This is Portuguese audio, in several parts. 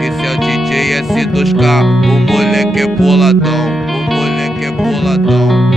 Esse é o DJ S2K, o moleque é boladão, o moleque é boladão.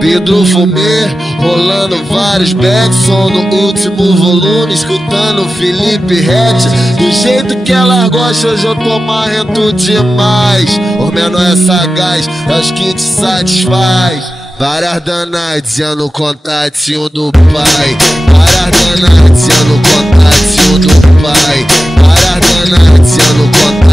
Pedro Fumê, rolando vários backs, som no último volume, escutando Felipe Rett. Do jeito que ela gosta, hoje eu tô marrento demais. O menor é sagaz, é os que te satisfaz. Várias danas dizendo contatinho do pai. Várias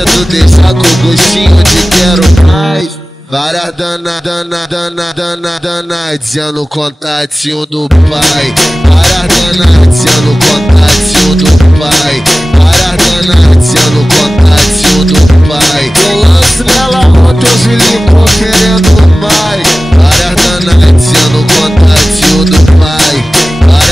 é tu deixar com gostinho de quero mais. Várias dana, dana, dana, dana, dana, dizendo contatinho do pai. Várias dana, dizendo contatinho do pai. Várias dana, dizendo contatinho do pai. Eu lance nela ontem, ligou querendo mais.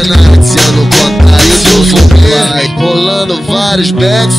Dizendo contatinho do pai. Rolando vários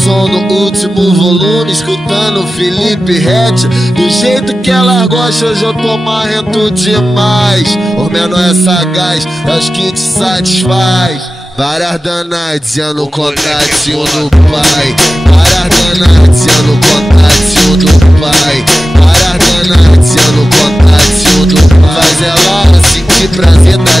som no último volume, escutando Felipe Rett. Do jeito que ela gosta, hoje eu tô marrento demais. O menor é sagaz, é os que te satisfaz. Várias danas dizendo contatinho do pai. Várias danas dizendo contatinho do pai. Várias danas dizendo contatinho do pai. Faz ela sentir prazer da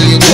língua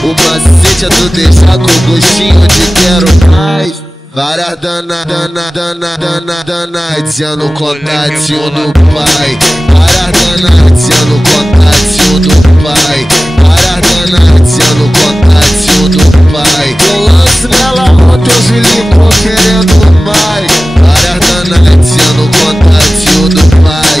deixa tu deixar gostinho de quero mais. Várias dana, dana, dana, dana, dana, dizendo contatinho do pai. Várias dana, dizendo contatinho do pai. Várias dana, dizendo contatinho do pai. Eu lanço nela ontem, eu gilico querendo mais. Várias dana, dizendo contatinho do pai.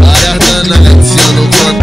Várias dana, dizendo contatinho